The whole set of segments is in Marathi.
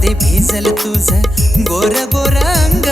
रंगामध्ये भिजल तुझ. गोर गोर अंग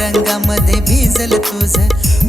रंगामध्ये भिजल तुझ.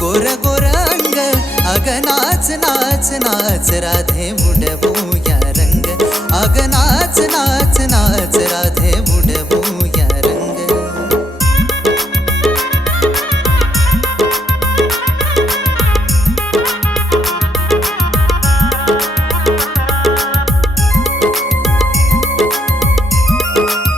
गोर गोर अंग अग नाच नाच नाच राधे बुडबू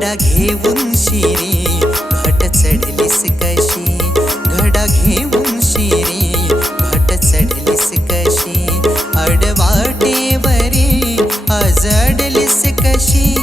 घडा घेऊन शिरी घट चढलीस कशी? घडा घेऊन शिरी घट चढलीस कशी? अडवाटेवरी अजडलीस कशी?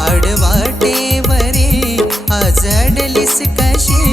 अडवाटेवरी अजडलीस कशी?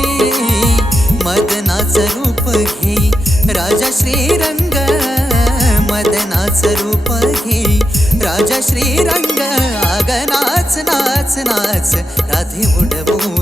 मदनाचं रूप घे राजा श्री रूप ही राजा श्रीरंग अग नाच नाच. नाच राधे उडवूया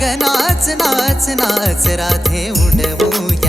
ग नाच नाच नाच राधे उडवू